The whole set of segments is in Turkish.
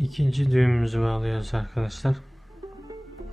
İkinci düğümümüzü bağlıyoruz arkadaşlar.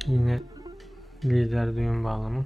Yine lider düğüm bağlamı.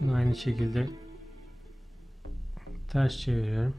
Bunu aynı şekilde ters çeviriyorum.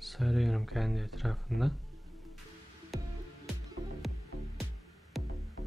Sarıyorum kendi etrafında.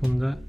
Bunda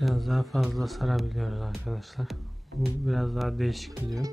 biraz daha fazla sarabiliyoruz arkadaşlar. Bu biraz daha değişik bir düğüm.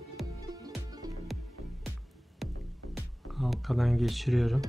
Halkadan geçiriyorum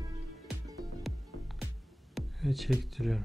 ve çektiriyorum.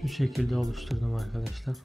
Şu şekilde oluşturdum arkadaşlar.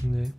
Şimdi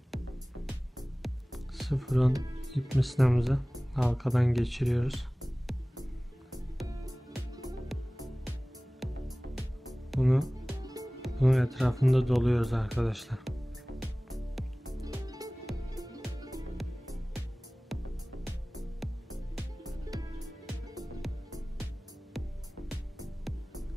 sıfırın ip misinamızı halkadan geçiriyoruz. Bunu bunun etrafında doluyoruz arkadaşlar.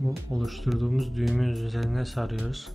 Bu oluşturduğumuz düğümün üzerine sarıyoruz.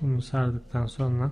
Bunu sardıktan sonra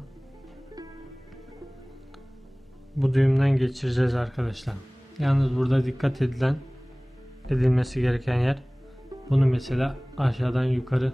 bu düğümden geçireceğiz arkadaşlar. Yalnız burada dikkat edilen edilmesi gereken yer bunu mesela aşağıdan yukarı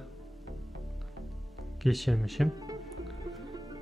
geçirmişim.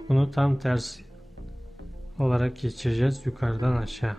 Bunu tam tersi olarak geçireceğiz yukarıdan aşağı.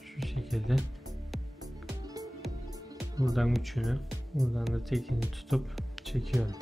Şu şekilde. Buradan üçünü, buradan da tekini tutup çekiyorum.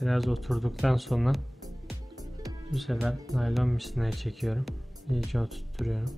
Biraz oturduktan sonra bu sefer naylon misinayı çekiyorum. İyice oturtturuyorum.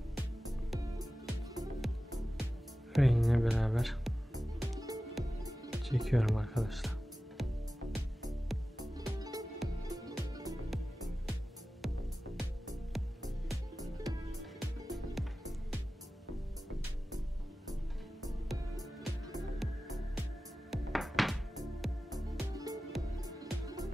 Ve yine beraber çekiyorum arkadaşlar.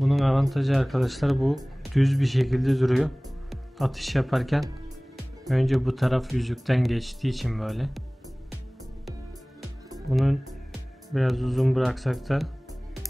Bunun avantajı arkadaşlar bu düz bir şekilde duruyor. Atış yaparken önce bu taraf yüzükten geçtiği için böyle. Bunun biraz uzun bıraksak da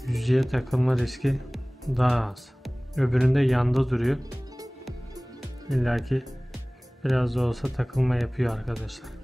yüzeye takılma riski daha az. Öbüründe yanda duruyor. İlla ki biraz da olsa takılma yapıyor arkadaşlar.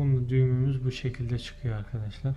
Bunun düğümümüz bu şekilde çıkıyor arkadaşlar.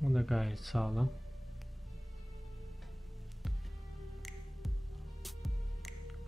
Bu da gayet sağlam.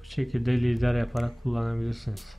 Bu şekilde lider yaparak kullanabilirsiniz.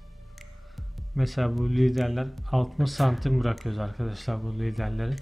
Mesela bu liderler 60 santim bırakıyoruz arkadaşlar bu liderleri.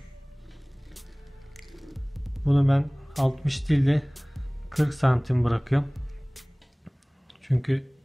Bunu ben 60 değil de 40 santim bırakıyorum. Çünkü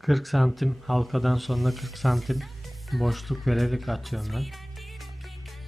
40 santim halkadan sonra 40 santim boşluk vererek atıyorum ben.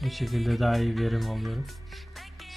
Bu şekilde daha iyi verim alıyorum.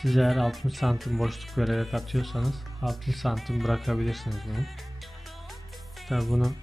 Siz eğer 60 santim boşluk vererek atıyorsanız 60 santim bırakabilirsiniz bunu. Tabi bunun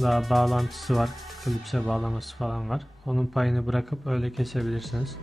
daha bağlantısı var. Klipse bağlaması falan var. Onun payını bırakıp öyle kesebilirsiniz.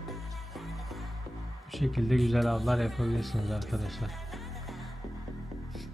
Bu şekilde güzel avlar yapabilirsiniz arkadaşlar.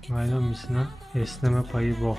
Naylon misina esneme payı bol.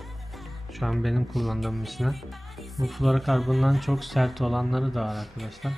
Şu an benim kullandığım misina. Bu fluorokarbondan çok sert olanları da var arkadaşlar.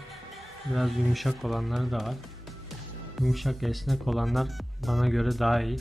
Biraz yumuşak olanları da var. Yumuşak esnek olanlar bana göre daha iyi.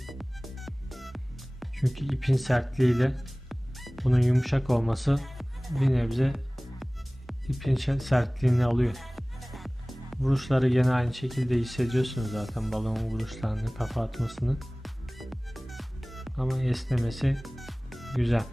Çünkü ipin sertliğiyle bunun yumuşak olması bir nebze ipin sertliğini alıyor. Vuruşları yine aynı şekilde hissediyorsunuz zaten balonun vuruşlarını, kafa atmasını. Ama esnemesi güzel.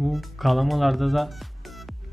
Bu kalamalarda da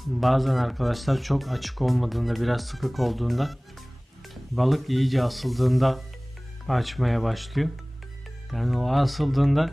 bazen arkadaşlar çok açık olmadığında biraz sıkık olduğunda balık iyice asıldığında açmaya başlıyor. Yani o asıldığında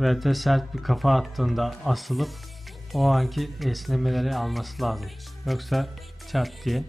ve de sert bir kafa attığında asılıp o anki esnemeleri alması lazım. Yoksa çat diye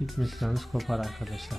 gitmişseniz kopar arkadaşlar.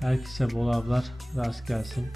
Herkese bol avlar rast gelsin.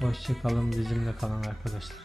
Hoşçakalın bizimle kalın arkadaşlar.